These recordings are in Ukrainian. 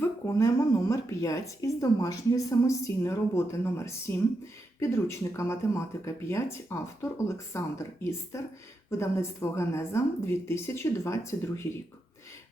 Виконуємо номер 5 із домашньої самостійної роботи номер 7 підручника математика 5, автор Олександр Істер, видавництво Генеза 2022 рік.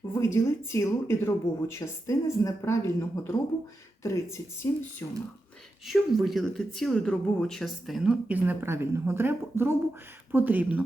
Виділи цілу і дробову частини з неправильного дробу 37 сьомих. Щоб виділити цілу і дробову частину із неправильного дробу, потрібно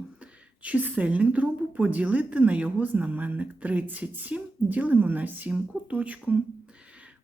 чисельник дробу поділити на його знаменник. 37 ділимо на 7 куточком.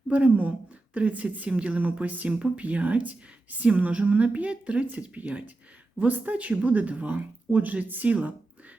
Беремо 37 ділимо по 7 по 5, 7 множимо на 5 35. В остачі буде 2. Отже, ціла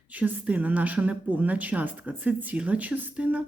частина, наша неповна частка це ціла частина,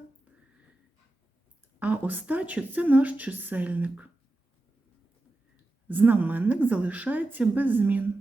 а остача це наш чисельник. Знаменник залишається без змін.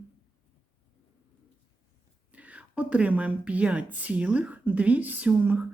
Отримаємо 5,2 сьомих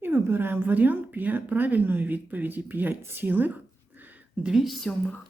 і вибираємо варіант правильної відповіді 5,2 сьомих.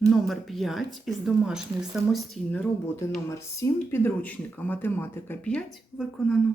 Номер 5 із домашньої самостійної роботи номер 7 підручника математика 5 виконано.